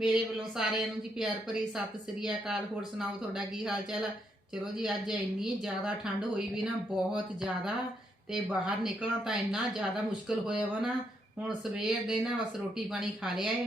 ਮੇਰੇ ਵੱਲੋਂ ਸਾਰਿਆਂ ਨੂੰ ਜੀ ਪਿਆਰ ਭਰੀ ਸਤਿ ਸ੍ਰੀ ਅਕਾਲ। ਹੋਰ ਸੁਣਾਓ ਤੁਹਾਡਾ ਕੀ ਹਾਲ ਚਾਲ ਆ? ਚਲੋ ਜੀ, ਅੱਜ ਇੰਨੀ ਜ਼ਿਆਦਾ ਠੰਡ ਹੋਈ ਵੀ ਨਾ, ਬਹੁਤ ਜ਼ਿਆਦਾ ਤੇ ਬਾਹਰ ਨਿਕਲਣਾ ਤਾਂ ਇੰਨਾ ਜ਼ਿਆਦਾ ਮੁਸ਼ਕਲ ਹੋਇਆ ਵਾ ਨਾ। ਹੁਣ ਸਵੇਰ ਦੇ ਨਾ ਬਸ ਰੋਟੀ ਪਾਣੀ ਖਾ ਲਿਆ ਏ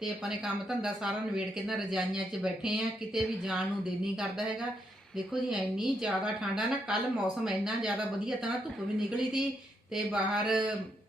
ਤੇ ਆਪਾਂ ਨੇ ਕੰਮ ਧੰਦਾ ਸਾਰਾ ਨਵੇੜ ਕੇ ਨਾ ਰਜਾਈਆਂ 'ਚ ਬੈਠੇ ਆ, ਕਿਤੇ ਵੀ ਜਾਣ ਨੂੰ ਦਿਲ ਨਹੀਂ ਕਰਦਾ ਹੈਗਾ। ਦੇਖੋ ਜੀ, ਇੰਨੀ ਜ਼ਿਆਦਾ ਠੰਡ ਆ ਨਾ, ਕੱਲ ਮੌਸਮ ਇੰਨਾ ਜ਼ਿਆਦਾ ਵਧੀਆ ਤਾਂ ਨਾ ਧੁੱਪ ਵੀ ਨਿਕਲੀ ਤੀ ਤੇ ਬਾਹਰ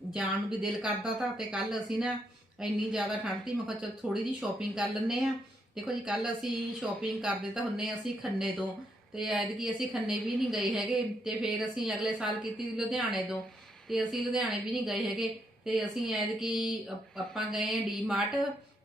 ਜਾਣ ਨੂੰ ਵੀ ਦਿਲ ਕਰਦਾ ਤਾਂ ਤੇ ਕੱਲ ਅਸੀਂ ਨਾ ਇੰਨੀ ਜ਼ਿਆਦਾ ਠੰਡ ਤੀ ਮੈਂ ਕਿਹਾ ਚਲ ਥੋੜੀ ਜੀ ਸ਼ਾਪਿੰਗ ਕਰ ਲੈਂਦੇ ਆ ਦੇਖੋ ਜੀ ਕੱਲ ਅਸੀਂ ਸ਼ਾਪਿੰਗ ਕਰਦੇ ਤਾਂ ਹੁੰਨੇ ਅਸੀਂ ਖੰਨੇ ਤੋਂ, ਤੇ ਐਤਕੀ ਅਸੀਂ ਖੰਨੇ ਵੀ ਨਹੀਂ ਗਏ ਹੈਗੇ, ਤੇ ਫਿਰ ਅਸੀਂ ਅਗਲੇ ਸਾਲ ਕੀਤੀ ਲੁਧਿਆਣੇ ਤੋਂ, ਤੇ ਅਸੀਂ ਲੁਧਿਆਣੇ ਵੀ ਨਹੀਂ ਗਏ ਹੈਗੇ, ਤੇ ਅਸੀਂ ਐਤਕੀ ਆਪਾਂ ਗਏ ਡੀ ਮਾਰਟ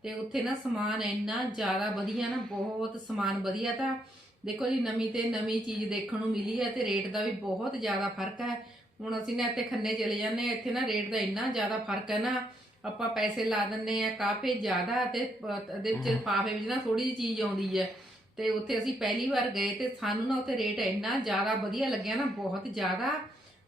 ਤੇ ਉੱਥੇ ਨਾ ਸਮਾਨ ਇੰਨਾ ਜ਼ਿਆਦਾ ਵਧੀਆ ਨਾ, ਬਹੁਤ ਸਮਾਨ ਵਧੀਆ ਤਾਂ, ਦੇਖੋ ਜੀ, ਨਵੀਂ ਤੇ ਨਵੀਂ ਚੀਜ਼ ਦੇਖਣ ਨੂੰ ਮਿਲੀ ਹੈ, ਤੇ ਰੇਟ ਦਾ ਵੀ ਬਹੁਤ ਜ਼ਿਆਦਾ ਫ਼ਰਕ ਹੈ। ਹੁਣ ਅਸੀਂ ਨਾ ਇੱਥੇ ਖੰਨੇ ਚਲੇ ਜਾਂਦੇ ਹਾਂ, ਇੱਥੇ ਨਾ ਰੇਟ ਦਾ ਇੰਨਾ ਜ਼ਿਆਦਾ ਫ਼ਰਕ ਹੈ ਨਾ ਆਪਾਂ ਪੈਸੇ ਲਾ ਦਿੰਦੇ ਆ ਕਾਫੀ ਜ਼ਿਆਦਾ ਤੇ ਇਹਦੇ ਵਿੱਚ ਲਿਫਾਫੇ ਵਿੱਚ ਨਾ ਥੋੜੀ ਜਿਹੀ ਚੀਜ਼ ਆਉਂਦੀ ਹੈ। ਤੇ ਉੱਥੇ ਅਸੀਂ ਪਹਿਲੀ ਵਾਰ ਗਏ ਤੇ ਸਾਨੂੰ ਨਾ ਉੱਥੇ ਰੇਟ ਇੰਨਾ ਜ਼ਿਆਦਾ ਵਧੀਆ ਲੱਗਿਆ ਨਾ ਬਹੁਤ ਜ਼ਿਆਦਾ।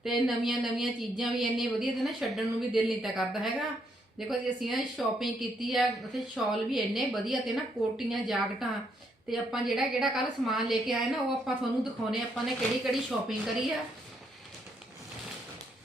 ਤੇ ਨਵੀਆਂ ਨਵੀਆਂ ਚੀਜ਼ਾਂ ਵੀ ਇੰਨੇ ਵਧੀਆ ਤੇ ਨਾ ਛੱਡਣ ਨੂੰ ਵੀ ਦਿਲ ਨਹੀਂ ਤਾਂ ਕਰਦਾ ਹੈਗਾ। ਦੇਖੋ ਜੀ ਅਸੀਂ ਨਾ ਸ਼ਾਪਿੰਗ ਕੀਤੀ ਆ ਉੱਥੇ ਸ਼ਾਲ ਵੀ ਇੰਨੇ ਵਧੀਆ ਤੇ ਨਾ ਕੋਟੀਆਂ ਜਾਕਟਾਂ ਤੇ ਆਪਾਂ ਜਿਹੜਾ ਜਿਹੜਾ ਕੱਲ ਸਮਾਨ ਲੈ ਕੇ ਆਏ ਨਾ ਉਹ ਆਪਾਂ ਤੁਹਾਨੂੰ ਦਿਖਾਉਨੇ ਆਪਾਂ ਨੇ ਕਿਹੜੀ ਕਿਹੜੀ ਸ਼ਾਪਿੰਗ ਕਰੀ ਆ।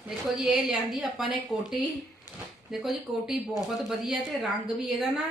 ਦੇਖੋ ਜੀ ਇਹ ਲਿਆਂਦੀ ਆਪਾਂ ਨੇ ਕੋਟੀ। ਦੇਖੋ ਜੀ, ਕੋਟੀ ਬਹੁਤ ਵਧੀਆ ਤੇ ਰੰਗ ਵੀ ਇਹਦਾ ਨਾ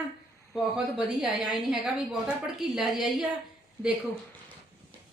ਬਹੁਤ ਵਧੀਆ ਹੈ। ਆਈ ਨਹੀਂ ਹੈਗਾ ਵੀ ਬਹੁਤਾ ਭੜਕੀਲਾ ਜਿਹਾ ਹੀ ਆ। ਦੇਖੋ,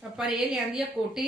ਆਪਾਂ ਇਹ ਲਿਆਂਦੀ ਆ ਕੋਟੀ।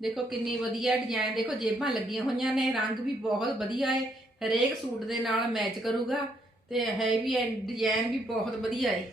ਦੇਖੋ ਕਿੰਨੀ ਵਧੀਆ ਡਿਜ਼ਾਈਨ, ਦੇਖੋ ਜੇਬਾਂ ਲੱਗੀਆਂ ਹੋਈਆਂ ਨੇ, ਰੰਗ ਵੀ ਬਹੁਤ ਵਧੀਆ ਹੈ। ਹਰੇਕ ਸੂਟ ਦੇ ਨਾਲ ਮੈਚ ਕਰੂਗਾ ਤੇ ਹੈ ਵੀ ਡਿਜ਼ਾਈਨ ਵੀ ਬਹੁਤ ਵਧੀਆ ਹੈ।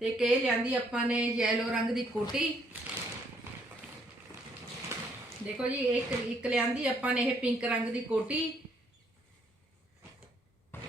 ਤੇ ਇੱਕ ਇਹ ਲਿਆਂਦੀ ਆਪਾਂ ਨੇ ਯੈਲੋ ਰੰਗ ਦੀ ਕੋਟੀ। ਦੇਖੋ ਜੀ, ਇੱਕ ਇੱਕ ਲਿਆਂਦੀ ਆਪਾਂ ਨੇ ਇਹ ਪਿੰਕ ਰੰਗ ਦੀ ਕੋਟੀ।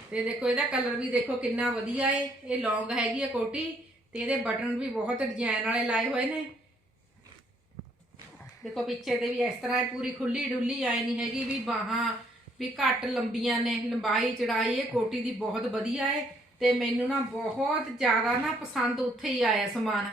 ਤੇ ਦੇਖੋ ਇਹਦਾ ਕਲਰ ਵੀ ਦੇਖੋ ਕਿੰਨਾ ਵਧੀਆ ਏ। ਇਹ ਲੌਂਗ ਹੈਗੀ ਆ ਕੋਟੀ ਤੇ ਇਹਦੇ ਬਟਨ ਵੀ ਬਹੁਤ ਡਿਜ਼ਾਈਨ ਵਾਲੇ ਲਾਏ ਹੋਏ ਨੇ। ਦੇਖੋ ਪਿੱਛੇ ਤੇ ਵੀ ਇਸ ਤਰ੍ਹਾਂ ਪੂਰੀ ਖੁੱਲੀ ਡੁੱਲੀ ਆਈ ਨਹੀਂ ਹੈਗੀ ਵੀ ਬਾਹਾਂ ਵੀ ਘੱਟ ਲੰਬੀਆਂ ਨੇ, ਲੰਬਾਈ ਚੜਾਈ ਇਹ ਕੋਟੀ ਦੀ ਬਹੁਤ ਵਧੀਆ ਏ। ਤੇ ਮੈਨੂੰ ਨਾ ਬਹੁਤ ਜ਼ਿਆਦਾ ਨਾ ਪਸੰਦ ਉੱਥੇ ਹੀ ਆਇਆ ਸਮਾਨ।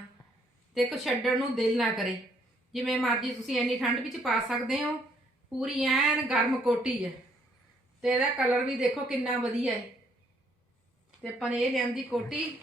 ਤੇ ਕੋ ਛੱਡਣ ਨੂੰ ਦਿਲ ਨਾ ਕਰੇ। ਜਿਵੇਂ ਮਰਜ਼ੀ ਤੁਸੀਂ ਇੰਨੀ ਠੰਡ ਵਿੱਚ ਪਾ ਸਕਦੇ ਹੋ, ਪੂਰੀ ਐਨ ਗਰਮ ਕੋਟੀ ਹੈ। ਤੇ ਇਹਦਾ ਕਲਰ ਵੀ ਦੇਖੋ ਕਿੰਨਾ ਵਧੀਆ ਹੈ। ਤੇ ਆਪਾਂ ਨੇ ਇਹ ਲਿਆਂਦੀ ਕੋਟੀ।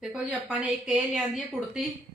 ਦੇਖੋ ਜੀ, ਆਪਾਂ ਨੇ ਇੱਕ ਇਹ ਲਿਆਂਦੀ ਹੈ ਕੁੜਤੀ।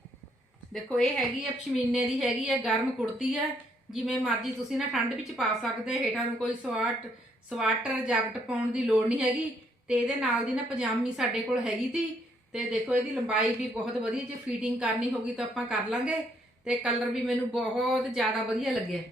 ਦੇਖੋ, ਇਹ ਹੈਗੀ ਹੈ, ਪਸ਼ਮੀਨੇ ਦੀ ਹੈਗੀ ਹੈ, ਗਰਮ ਕੁੜਤੀ ਹੈ। ਜਿਵੇਂ ਮਰਜ਼ੀ ਤੁਸੀਂ ਨਾ ਠੰਡ ਵਿੱਚ ਪਾ ਸਕਦੇ ਹੇਠਾਂ ਨੂੰ ਕੋਈ ਸਵਾਟ, ਸਵਾਟਰ, ਜੈਕਟ ਪਾਉਣ ਦੀ ਲੋੜ ਨਹੀਂ ਹੈਗੀ। ਤੇ ਇਹਦੇ ਨਾਲ ਦੀ ਨਾ ਪਜਾਮੀ ਸਾਡੇ ਕੋਲ ਹੈਗੀ ਤੀ, ਤੇ ਦੇਖੋ ਇਹਦੀ ਲੰਬਾਈ ਵੀ ਬਹੁਤ ਵਧੀਆ, ਜੇ ਫਿਟਿੰਗ ਕਰਨੀ ਹੋਗੀ ਤਾਂ ਆਪਾਂ ਕਰ ਲਾਂਗੇ, ਤੇ ਕਲਰ ਵੀ ਮੈਨੂੰ ਬਹੁਤ ਜ਼ਿਆਦਾ ਵਧੀਆ ਲੱਗਿਆ।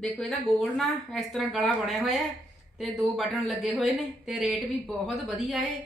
ਦੇਖੋ ਇਹਦਾ ਗੋਲ ਨਾ ਇਸ ਤਰ੍ਹਾਂ ਗਲਾ ਬਣਿਆ ਹੋਇਆ ਹੈ, ਤੇ ਦੋ ਬਟਨ ਲੱਗੇ ਹੋਏ ਨੇ, ਤੇ ਰੇਟ ਵੀ ਬਹੁਤ ਵਧੀਆ ਏ,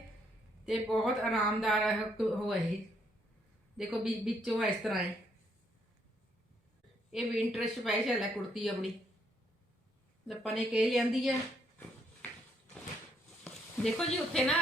ਤੇ ਬਹੁਤ ਆਰਾਮਦਾਰ ਹੈ ਇਹ। ਦੇਖੋ ਵੀ ਵਿੱਚੋਂ ਇਸ ਤਰ੍ਹਾਂ ਹੈ ਇਹ ਵਿੰਟਰ ਸਪੈਸ਼ਲ ਹੈ ਕੁੜਤੀ ਆਪਣੀ। ਆਪਾਂ ਨੇ ਕੇ ਲਿਆਂਦੀ ਹੈ। ਦੇਖੋ ਜੀ ਉੱਥੇ ਨਾ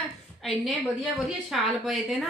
ਇੰਨੇ ਵਧੀਆ ਵਧੀਆ ਸ਼ਾਲ ਪਏ ਤੇ ਨਾ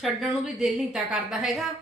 ਛੱਡਣ ਨੂੰ ਵੀ ਦਿਲ ਨਹੀਂ ਤਾਂ ਕਰਦਾ ਹੈਗਾ।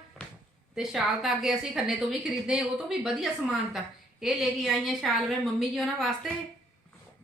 ਤੇ ਸ਼ਾਲ ਤਾਂ ਅੱਗੇ ਅਸੀਂ ਖੰਨੇ ਤੋਂ ਵੀ ਖਰੀਦੇ ਉਹ ਤੋਂ ਵੀ ਵਧੀਆ ਸਮਾਨ ਤਾਂ। ਇਹ ਲੈ ਕੇ ਆਈਆਂ ਸ਼ਾਲ ਮੈਂ ਮੰਮੀ ਜੀ ਉਹਨਾਂ ਵਾਸਤੇ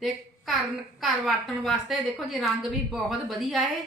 ਤੇ ਘਰ ਘਰ ਵਰਤਣ ਵਾਸਤੇ। ਦੇਖੋ ਜੀ ਰੰਗ ਵੀ ਬਹੁਤ ਵਧੀਆ ਹੈ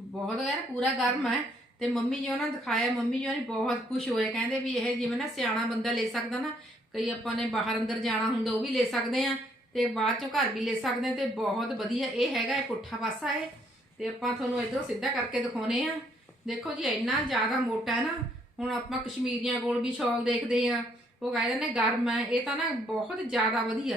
ਬਹੁਤ। ਯਾਰ ਪੂਰਾ ਗਰਮ ਹੈ। ਤੇ ਮੰਮੀ ਜੀ ਉਹਨਾਂ ਦਿਖਾਇਆ ਮੰਮੀ ਜੀ ਉਹਨਾਂ ਬਹੁਤ ਖੁਸ਼ ਹੋਏ ਕਹਿੰਦੇ ਵੀ ਇਹ ਜਿਵੇਂ ਨਾ ਸਿਆਣਾ ਬੰਦਾ ਲੈ ਸਕਦਾ ਨਾ। ਕਈ ਆਪਾਂ ਨੇ ਬਾਹਰ ਅੰਦਰ ਜਾਣਾ ਹੁੰਦਾ ਉਹ ਵੀ ਲੈ ਸਕਦੇ ਆ। ਤੇ ਬਾਅਦ ਚੋਂ ਘਰ ਵੀ ਲੈ ਸਕਦੇ ਆ ਤੇ ਬਹੁਤ ਵਧੀਆ ਇਹ ਹੈਗਾ, ਇਹ ਪੁੱਠਾ ਪਾਸਾ ਹੈ ਤੇ ਆਪਾਂ ਤੁਹਾਨੂੰ ਇਧਰੋਂ ਸਿੱਧਾ ਕਰਕੇ ਦਿਖਾਉਨੇ ਆ। ਦੇਖੋ ਜੀ, ਇੰਨਾ ਜ਼ਿਆਦਾ ਮੋਟਾ ਹੈ ਨਾ, ਹੁਣ ਆਪਾਂ ਕਸ਼ਮੀਰੀਆਂ ਕੋਲ ਵੀ ਸ਼ਾਲ ਦੇਖਦੇ ਆ। ਉਹ ਕਹਿੰਦੇ ਨੇ ਗਰਮ ਹੈ, ਇਹ ਤਾਂ ਨਾ ਬਹੁਤ ਜ਼ਿਆਦਾ ਵਧੀਆ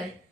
ਹੈ।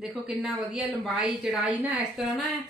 ਦੇਖੋ ਕਿੰਨਾ ਵਧੀਆ ਲੰਬਾਈ ਚੜਾਈ ਨਾ, ਇਸ ਤਰ੍ਹਾਂ ਨਾ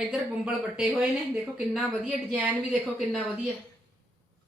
ਇੱਧਰ ਬੰਬਲ ਵੱਟੇ ਹੋਏ ਨੇ। ਦੇਖੋ ਕਿੰਨਾ ਵਧੀਆ ਡਿਜ਼ਾਈਨ ਵੀ ਦੇਖੋ, ਕਿੰਨਾ ਵਧੀਆ।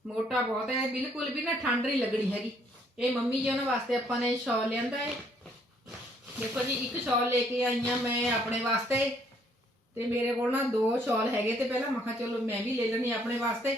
ਮੋਟਾ ਬਹੁਤ ਹੈ ਬਿਲਕੁਲ ਵੀ ਨਾ ਠੰਡ ਨਹੀਂ ਲੱਗਣੀ ਹੈਗੀ। ਇਹ ਮੰਮੀ ਜੀ ਉਹਨਾਂ ਵਾਸਤੇ ਆਪਾਂ ਨੇ ਸ਼ਾਲ ਲਿਆਂਦਾ ਹੈ। ਦੇਖੋ ਜੀ, ਇੱਕ ਸ਼ਾਲ ਲੈ ਕੇ ਆਈ ਆਈਆਂ ਮੈਂ ਆਪਣੇ ਵਾਸਤੇ ਤੇ ਮੇਰੇ ਕੋਲ ਨਾ ਦੋ ਸ਼ਾਲ ਹੈਗੇ ਤੇ ਪਹਿਲਾਂ ਮੈਂ ਚਲੋ ਮੈਂ ਵੀ ਲੈ ਲੈਣੀ ਆਪਣੇ ਵਾਸਤੇ।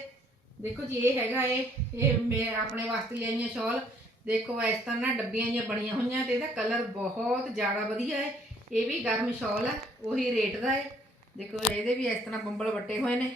ਦੇਖੋ ਜੀ, ਇਹ ਹੈਗਾ ਇਹ ਇਹ ਮੈਂ ਆਪਣੇ ਵਾਸਤੇ ਲੈ ਆਈਆਂ ਸ਼ਾਲ। ਦੇਖੋ, ਇਸ ਤਰ੍ਹਾਂ ਨਾ ਡੱਬੀਆਂ ਜਿਹੀਆਂ ਬਣੀਆਂ ਹੋਈਆਂ ਤੇ ਇਹਦਾ ਕਲਰ ਬਹੁਤ ਜ਼ਿਆਦਾ ਵਧੀਆ ਹੈ। ਇਹ ਵੀ ਗਰਮ ਸ਼ਾਲ ਹੈ ਉਹੀ ਰੇਟ ਦਾ ਹੈ। ਦੇਖੋ, ਇਹਦੇ ਵੀ ਇਸ ਤਰ੍ਹਾਂ ਬੰਬਲ ਵੱਟੇ ਹੋਏ ਨੇ।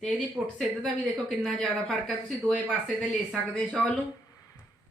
ਤੇ ਇਹਦੀ ਪੁੱਠ ਸਿੱਧ ਦਾ ਵੀ ਦੇਖੋ ਕਿੰਨਾ ਜ਼ਿਆਦਾ ਫ਼ਰਕ ਹੈ ਤੁਸੀਂ ਦੋਏ ਪਾਸੇ ਤੇ ਲੈ ਸਕਦੇ ਸ਼ਾਲ ਨੂੰ।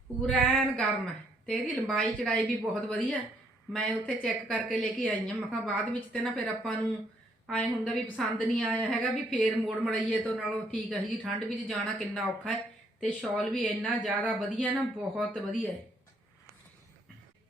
ਪੂਰਾ ਐਨ ਗਰਮ ਹੈ। ਤੇ ਇਹਦੀ ਲੰਬਾਈ ਚੜਾਈ ਵੀ ਬਹੁਤ ਵਧੀਆ। ਮੈਂ ਉੱਥੇ ਚੈੱਕ ਕਰਕੇ ਲੈ ਕੇ ਆਈ ਹਾਂ। ਮੈਂ ਕਿਹਾ ਬਾਅਦ ਵਿੱਚ ਤੇ ਨਾ ਫਿਰ ਆਪਾਂ ਨੂੰ ਆਏ ਹੁੰਦਾ ਵੀ ਪਸੰਦ ਨਹੀਂ ਆਇਆ ਹੈਗਾ ਵੀ ਫੇਰ ਮੋੜ ਮੜਾਈਏ ਤੋਂ ਨਾਲੋਂ ਠੀਕ ਹੈ ਜੀ ਠੰਡ ਵਿੱਚ ਜਾਣਾ ਕਿੰਨਾ ਔਖਾ ਹੈ ਤੇ ਸ਼ਾਲ ਵੀ ਇੰਨਾ ਜ਼ਿਆਦਾ ਵਧੀਆ ਨਾ, ਬਹੁਤ ਵਧੀਆ ਹੈ।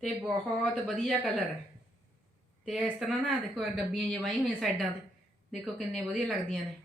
ਤੇ ਬਹੁਤ ਵਧੀਆ ਕਲਰ ਹੈ। ਤੇ ਇਸ ਤਰ੍ਹਾਂ ਨਾ ਦੇਖੋ ਡੱਬੀਆਂ ਜਿਹੀਆਂ ਹੋਈਆਂ ਸਾਈਡਾਂ ਤੇ। ਦੇਖੋ ਕਿੰਨੇ ਵਧੀਆ ਲੱਗਦੀਆਂ ਨੇ।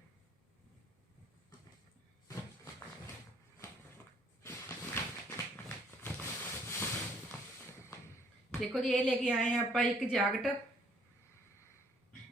ਦੇਖੋ ਜੀ, ਇਹ ਲੈ ਕੇ ਆਏ ਆ ਆਪਾਂ ਇੱਕ ਜਾਕਟ।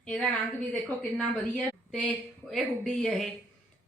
ਇਹਦਾ ਰੰਗ ਵੀ ਦੇਖੋ ਕਿੰਨਾ ਵਧੀਆ ਤੇ ਇਹ ਹੁੱਡੀ ਹੈ ਇਹ।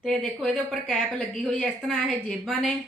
ਤੇ ਦੇਖੋ ਇਹਦੇ ਉੱਪਰ ਕੈਪ ਲੱਗੀ ਹੋਈ ਹੈ, ਇਸ ਤਰ੍ਹਾਂ ਇਹ ਜੇਬਾਂ ਨੇ।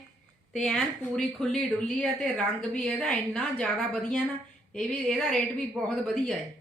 ਤੇ ਐਨ ਪੂਰੀ ਖੁੱਲੀ ਡੁੱਲੀ ਹੈ ਤੇ ਰੰਗ ਵੀ ਇਹਦਾ ਇੰਨਾ ਜ਼ਿਆਦਾ ਵਧੀਆ ਨਾ, ਇਹ ਵੀ ਇਹਦਾ ਰੇਟ ਵੀ ਬਹੁਤ ਵਧੀਆ ਹੈ।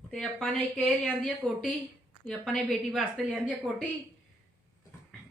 ਤੇ ਆਪਾਂ ਨੇ ਇੱਕ ਇਹ ਲਿਆਂਦੀ ਹੈ ਕੋਟੀ, ਇਹ ਆਪਾਂ ਨੇ ਬੇਟੀ ਵਾਸਤੇ ਲਿਆਂਦੀ ਹੈ ਕੋਟੀ।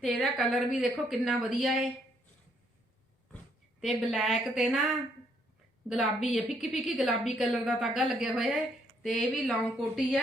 ਤੇ ਇਹਦਾ ਕਲਰ ਵੀ ਦੇਖੋ ਕਿੰਨਾ ਵਧੀਆ ਹੈ। ਤੇ ਬਲੈਕ ਤੇ ਨਾ ਗੁਲਾਬੀ ਹੈ, ਫਿੱਕੀ ਫਿੱਕੀ ਗੁਲਾਬੀ ਕਲਰ ਦਾ ਤਾਗਾ ਲੱਗਿਆ ਹੋਇਆ ਹੈ ਤੇ ਇਹ ਵੀ ਲੌਂਗ ਕੋਟੀ ਆ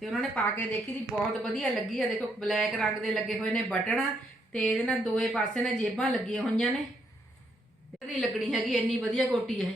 ਤੇ ਉਹਨਾਂ ਨੇ ਪਾ ਕੇ ਦੇਖੀ ਦੀ, ਬਹੁਤ ਵਧੀਆ ਲੱਗੀ ਆ। ਦੇਖੋ, ਬਲੈਕ ਰੰਗ ਦੇ ਲੱਗੇ ਹੋਏ ਨੇ ਬਟਨ ਤੇ ਇਹਦੇ ਨਾਲ ਦੋਏ ਪਾਸੇ ਨਾਲ ਜੇਬਾਂ ਲੱਗੀਆਂ ਹੋਈਆਂ ਨੇ। ਨਹੀਂ ਲੱਗਣੀ ਹੈਗੀ, ਇੰਨੀ ਵਧੀਆ ਕੋਟੀ ਹੈ।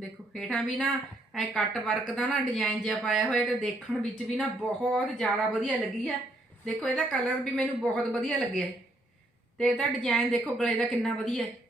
ਦੇਖੋ, ਹੇਠਾਂ ਵੀ ਨਾ ਇਹ ਕੱਟ ਵਰਕ ਦਾ ਨਾ ਡਿਜ਼ਾਈਨ ਜਿਹਾ ਪਾਇਆ ਹੋਇਆ ਤੇ ਦੇਖਣ ਵਿੱਚ ਵੀ ਨਾ ਬਹੁਤ ਜ਼ਿਆਦਾ ਵਧੀਆ ਲੱਗੀ ਆ। ਦੇਖੋ, ਇਹਦਾ ਕਲਰ ਵੀ ਮੈਨੂੰ ਬਹੁਤ ਵਧੀਆ ਲੱਗਿਆ। ਹੈ। ਤੇ ਇਹਦਾ ਡਿਜ਼ਾਈਨ ਦੇਖੋ, ਗਲੇ ਦਾ ਕਿੰਨਾ ਵਧੀਆ ਹੈ।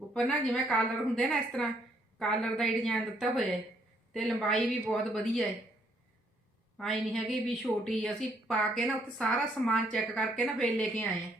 ਉੱਪਰ ਨਾ ਜਿਵੇਂ ਕਾਲਰ ਹੁੰਦੇ ਨਾ ਇਸ ਤਰ੍ਹਾਂ ਕਾਲਰ ਦਾ ਹੀ ਡਿਜ਼ਾਈਨ ਦਿੱਤਾ ਹੋਇਆ ਹੈ ਤੇ ਲੰਬਾਈ ਵੀ ਬਹੁਤ ਵਧੀਆ ਹੈ। ਆਈ ਨਹੀਂ ਹੈਗੀ ਵੀ ਛੋਟੀ ਹੈ। ਅਸੀਂ ਪਾ ਕੇ ਨਾ ਉੱਥੇ ਸਾਰਾ ਸਮਾਨ ਚੈੱਕ ਕਰਕੇ ਨਾ ਫੇਰ ਲੈ ਕੇ ਆਏ ਆ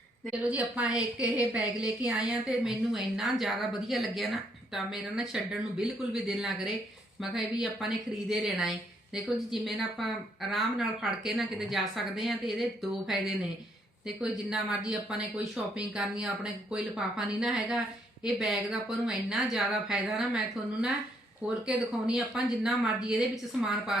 ਲਓ ਜੀ, ਆਪਾਂ ਇੱਕ ਇਹ ਬੈਗ ਲੈ ਕੇ ਆਏ ਆ ਤੇ ਮੈਨੂੰ ਇੰਨਾ ਜ਼ਿਆਦਾ ਵਧੀਆ ਲੱਗਿਆ ਨਾ, ਤਾਂ ਮੇਰਾ ਨਾ ਛੱਡਣ ਨੂੰ ਬਿਲਕੁਲ ਵੀ ਦਿਲ ਨਾ ਕਰੇ। ਮੈਂ ਕਿਹਾ ਵੀ ਆਪਾਂ ਨੇ ਖਰੀਦੇ ਲੈਣਾ ਹੈ। ਦੇਖੋ ਜੀ, ਜਿਵੇਂ ਨਾ ਆਪਾਂ ਆਰਾਮ ਨਾਲ ਫੜ ਕੇ ਨਾ ਕਿਤੇ ਜਾ ਸਕਦੇ ਆ ਤੇ ਇਹਦੇ ਦੋ ਫਾਇਦੇ ਨੇ। ਦੇਖੋ ਜਿੰਨਾ ਮਰਜ਼ੀ ਆਪਾਂ ਨੇ ਕੋਈ ਸ਼ਾਪਿੰਗ ਕਰਨੀ ਆ, ਆਪਣੇ ਕੋਈ ਲਿਫਾਫਾ ਨਹੀਂ ਨਾ ਹੈਗਾ। ਇਹ ਬੈਗ ਦਾ ਆਪਾਂ ਨੂੰ ਇੰਨਾ ਜ਼ਿਆਦਾ ਫਾਇਦਾ ਨਾ, ਮੈਂ ਤੁਹਾਨੂੰ ਨਾ ਖੋਲ ਕੇ ਦਿਖਾਉਣੀ ਆਪਾਂ ਜਿੰਨਾ ਮਰਜ਼ੀ ਇਹਦੇ ਵਿੱਚ ਸਮਾਨ ਪਾ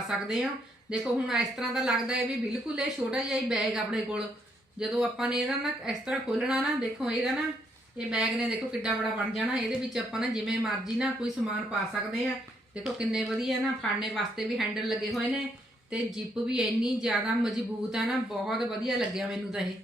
ਸਕਦੇ ਆ। ਦੇਖੋ, ਹੁਣ ਇਸ ਤਰ੍ਹਾਂ ਦਾ ਲੱਗਦਾ ਹੈ ਵੀ ਬਿਲਕੁਲ ਇਹ ਛੋਟਾ ਜਿਹਾ ਹੀ ਬੈਗ ਆਪਣੇ ਕੋਲ। ਜਦੋਂ ਆਪਾਂ ਨੇ ਇਹਦਾ ਨਾ ਇਸ ਤਰ੍ਹਾਂ ਖੋਲਣਾ ਨਾ, ਦੇਖੋ, ਇਹਦਾ ਨਾ, ਇਹ ਬੈਗ ਨੇ ਦੇਖੋ ਕਿੱਡਾ ਬੜਾ ਬਣ ਜਾਣਾ। ਇਹਦੇ ਵਿੱਚ ਆਪਾਂ ਨਾ ਜਿਵੇਂ ਮਰਜ਼ੀ ਨਾ ਕੋਈ ਸਮਾਨ ਪਾ ਸਕਦੇ ਆ। ਦੇਖੋ, ਕਿੰਨੇ ਵਧੀਆ ਨਾ ਫੜਨੇ ਵਾਸਤੇ ਵੀ ਹੈਂਡਲ ਲੱਗੇ ਹੋਏ ਨੇ ਤੇ ਜਿੱਪ ਵੀ ਇੰਨੀ ਜ਼ਿਆਦਾ ਮਜ਼ਬੂਤ ਆ ਨਾ, ਬਹੁਤ ਵਧੀਆ ਲੱਗਿਆ ਮੈਨੂੰ ਤਾਂ ਇਹ।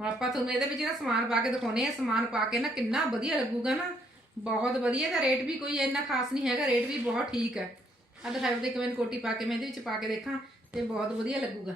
ਹੁਣ ਆਪਾਂ ਤੁਹਾਨੂੰ ਇਹਦੇ ਵਿੱਚ ਨਾ ਸਮਾਨ ਪਾ ਕੇ ਦਿਖਾਉਨੇ ਆ ਸਮਾਨ ਪਾ ਕੇ ਨਾ ਕਿੰਨਾ ਵਧੀਆ ਲੱਗੂਗਾ ਨਾ। ਬਹੁਤ ਵਧੀਆ ਦਾ ਰੇਟ ਵੀ ਕੋਈ ਇੰਨਾ ਖਾਸ ਨਹੀਂ ਹੈਗਾ। ਰੇਟ ਵੀ ਬਹੁਤ ਠੀਕ ਹੈ। ਆ ਦਿਖਾਓ ਤੇ ਕਿਵੇਂ ਕੋਟੀ ਪਾ ਕੇ ਮੈਂ ਇਹਦੇ ਵਿੱਚ ਪਾ ਕੇ ਦੇਖਾਂ ਤੇ ਬਹੁਤ ਵਧੀਆ ਲੱਗੂਗਾ।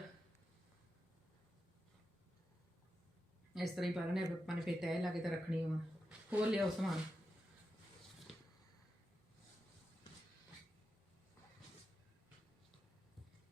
ਇਸ ਤਰ੍ਹਾਂ ਹੀ ਪਾ ਲੈਣੇ ਆਪਾਂ ਨੇ ਫਿਰ ਤੈਅ ਲਾ ਕੇ ਤਾਂ ਰੱਖਣੀ ਹੋਣਾ ਹੋਰ ਲਿਆਓ ਸਮਾਨ।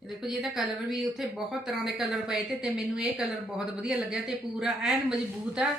ਇਹ ਦੇਖੋ ਜੀ, ਇਹਦਾ ਕਲਰ ਵੀ ਉੱਥੇ ਬਹੁਤ ਤਰ੍ਹਾਂ ਦੇ ਕਲਰ ਪਏ ਤੇ ਤੇ ਮੈਨੂੰ ਇਹ ਕਲਰ ਬਹੁਤ ਵਧੀਆ ਲੱਗਿਆ ਤੇ ਪੂਰਾ ਐਨ ਮਜ਼ਬੂਤ ਆ।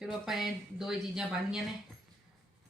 ਚਲੋ ਆਪਾਂ ਇਹ ਦੋ ਹੀ ਚੀਜ਼ਾਂ ਪਾਣੀਆਂ ਨੇ।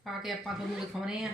ਪਾ ਕੇ ਆਪਾਂ ਤੁਹਾਨੂੰ ਦਿਖਾਉਣੇ ਆ।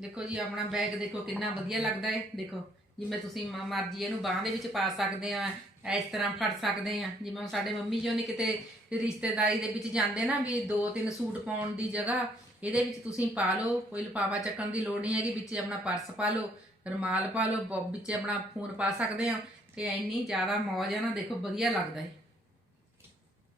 ਦੇਖੋ ਜੀ, ਆਪਣਾ ਬੈਗ ਦੇਖੋ ਕਿੰਨਾ ਵਧੀਆ ਲੱਗਦਾ ਹੈ ਦੇਖੋ, ਜਿਵੇਂ ਤੁਸੀਂ ਮ- ਮਰਜ਼ੀ ਇਹਨੂੰ ਬਾਹਾਂ ਦੇ ਵਿੱਚ ਪਾ ਸਕਦੇ ਆ, ਇਸ ਤਰ੍ਹਾਂ ਫੜ ਸਕਦੇ ਆ। ਜਿਵੇਂ ਸਾਡੇ ਮੰਮੀ ਜੀ ਨੇ ਕਿਤੇ ਰਿਸ਼ਤੇਦਾਰੀ ਦੇ ਵਿੱਚ ਜਾਂਦੇ ਨਾ ਵੀ ਦੋ ਤਿੰਨ ਸੂਟ ਪਾਉਣ ਦੀ ਜਗ੍ਹਾ ਇਹਦੇ ਵਿੱਚ ਤੁਸੀਂ ਪਾ ਲਓ, ਕੋਈ ਲਿਫਾਫਾ ਚੱਕਣ ਦੀ ਲੋੜ ਨਹੀਂ ਹੈਗੀ, ਵਿੱਚ ਆਪਣਾ ਪਰਸ ਪਾ ਲਓ, ਰੁਮਾਲ ਪਾ ਲਓ, ਬ- ਵਿੱਚ ਆਪਣਾ ਫੋਨ ਪਾ ਸਕਦੇ ਆ ਤੇ ਇੰਨੀ ਜ਼ਿਆਦਾ ਮੌਜ ਹੈ ਨਾ, ਦੇਖੋ ਵਧੀਆ ਲੱਗਦਾ ਹੈ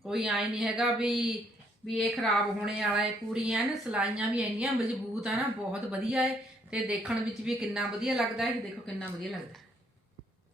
ਕੋਈ ਆਈ ਨਹੀਂ ਹੈਗਾ ਵੀ ਵੀ ਇਹ ਖਰਾਬ ਹੋਣੇ ਵਾਲਾ ਹੈ ਪੂਰੀ ਐਨ ਸਲਾਈਆਂ ਵੀ ਇੰਨੀਆਂ ਮਜ਼ਬੂਤ ਆ ਨਾ, ਬਹੁਤ ਵਧੀਆ ਹੈ ਤੇ ਦੇਖਣ ਵਿੱਚ ਵੀ ਕਿੰਨਾ ਵਧੀਆ ਲੱਗਦਾ ਹੈ ਦੇਖੋ ਕਿੰਨਾ ਵਧੀਆ ਲੱਗਦਾ ਹੈ।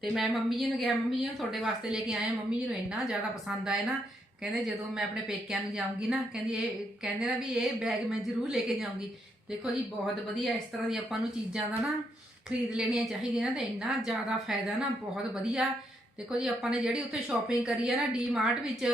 ਤੇ ਮੈਂ ਮੰਮੀ ਜੀ ਨੂੰ ਕਿਹਾ, ਮੰਮੀ ਜੀ ਤੁਹਾਡੇ ਵਾਸਤੇ ਲੈ ਕੇ ਆਏ ਮੰਮੀ ਜੀ ਨੂੰ ਇੰਨਾ ਜ਼ਿਆਦਾ ਪਸੰਦ ਆਇਆ ਨਾ ਕਹਿੰਦੇ ਜਦੋਂ ਮੈਂ ਆਪਣੇ ਪੇਕਿਆਂ ਨੂੰ ਜਾਊਂਗੀ ਨਾ, ਕਹਿੰਦੀ ਇਹ, ਕਹਿੰਦੇ ਨਾ ਵੀ ਇਹ ਬੈਗ ਮੈਂ ਜ਼ਰੂਰ ਲੈ ਕੇ ਜਾਊਂਗੀ। ਦੇਖੋ ਜੀ, ਬਹੁਤ ਵਧੀਆ ਇਸ ਤਰ੍ਹਾਂ ਦੀ ਆਪਾਂ ਨੂੰ ਚੀਜ਼ਾਂ ਦਾ ਨਾ ਖਰੀਦ ਲੈਣੀਆਂ ਚਾਹੀਦੀਆਂ ਤੇ ਇੰਨਾ ਜ਼ਿਆਦਾ ਫਾਇਦਾ ਨਾ, ਬਹੁਤ ਵਧੀਆ। ਦੇਖੋ ਜੀ, ਆਪਾਂ ਨੇ ਜਿਹੜੀ ਉੱਥੇ ਸ਼ਾਪਿੰਗ ਕਰੀ ਹੈ ਨਾ ਡੀ ਮਾਰਟ ਵਿੱਚ,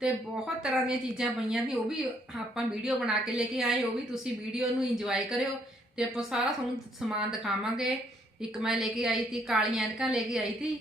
ਤੇ ਬਹੁਤ ਤਰ੍ਹਾਂ ਦੀਆਂ ਚੀਜ਼ਾਂ ਪਈਆਂ ਸੀ ਉਹ ਵੀ ਆਪਾਂ ਵੀਡੀਓ ਬਣਾ ਕੇ ਲੈ ਕੇ ਆਏ, ਉਹ ਵੀ ਤੁਸੀਂ ਵੀਡੀਓ ਨੂੰ ਇੰਜੋਏ ਕਰਿਓ ਤੇ ਆਪਾਂ ਸਾਰਾ ਤੁਹਾਨੂੰ ਸਮਾਨ ਦਿਖਾਵਾਂਗੇ। ਇੱਕ ਮੈਂ ਲੈ ਕੇ ਆਈ ਸੀ, ਕਾਲੀਆਂ ਐਨਕਾਂ ਲੈ ਕੇ ਆਈ ਸੀ।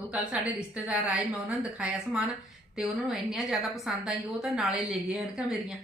ਉਹ ਕੱਲ ਸਾਡੇ ਰਿਸ਼ਤੇਦਾਰ ਆਏ, ਮੈਂ ਉਹਨਾਂ ਨੂੰ ਦਿਖਾਇਆ ਸਮਾਨ। ਤੇ ਉਹਨਾਂ ਨੂੰ ਇੰਨੀਆਂ ਜ਼ਿਆਦਾ ਪਸੰਦ ਆਈ, ਉਹ ਤਾਂ ਨਾਲੇ ਲੈ ਗਏ ਐਨਕਾਂ ਮੇਰੀਆਂ।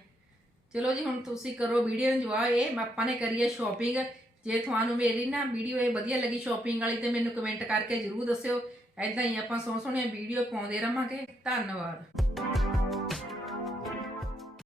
ਚਲੋ ਜੀ, ਹੁਣ ਤੁਸੀਂ ਕਰੋ ਵੀਡੀਓ ਇੰਜੋਏ ਇਹ ਆਪਾਂ ਨੇ ਕਰੀ ਹੈ ਸ਼ਾਪਿੰਗ ਜੇ ਤੁਹਾਨੂੰ ਮੇਰੀ ਨਾ ਵੀਡੀਓ ਇਹ ਵਧੀਆ ਲੱਗੀ ਸ਼ਾਪਿੰਗ ਵਾਲੀ, ਤੇ ਮੈਨੂੰ ਕਮੈਂਟ ਕਰਕੇ ਜਰੂਰ ਦੱਸਿਓ। ਐਦਾਂ ਹੀ ਆਪਾਂ ਸੋਹਣੇ ਸੋਹਣੇ ਵੀਡੀਓ ਪਾਉਂਦੇ ਰਵਾਂਗੇ ਧੰਨਵਾਦ।